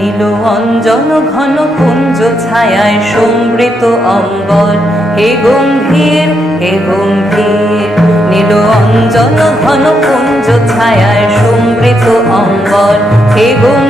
নীল অঞ্জন ঘন কুঞ্জ ছায়ায় সমৃত অম্বর হে গম্ভীর হে গম্ভীর, নীল অঞ্জন ঘন কুঞ্জ ছায়ায় সমৃত অম্বর হে গম্ভীর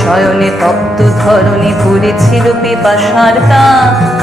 শয়নে তপ্ত ধরণী পুরেছিল পিপাসার তা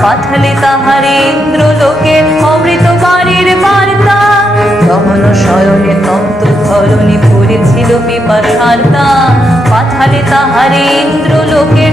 পাঠালে তাহারে ইন্দ্র লোকে অমৃত বাড়ির বার্তা। তখন শয়নে তপ্ত ধরণী পুরেছিল পিপাসার তা পাঠালে তাহারে ইন্দ্র লোকে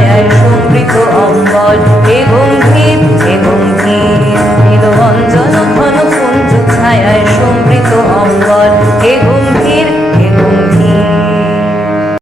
ছায়ায় সমৃত অম্বল এবং ভিত এবং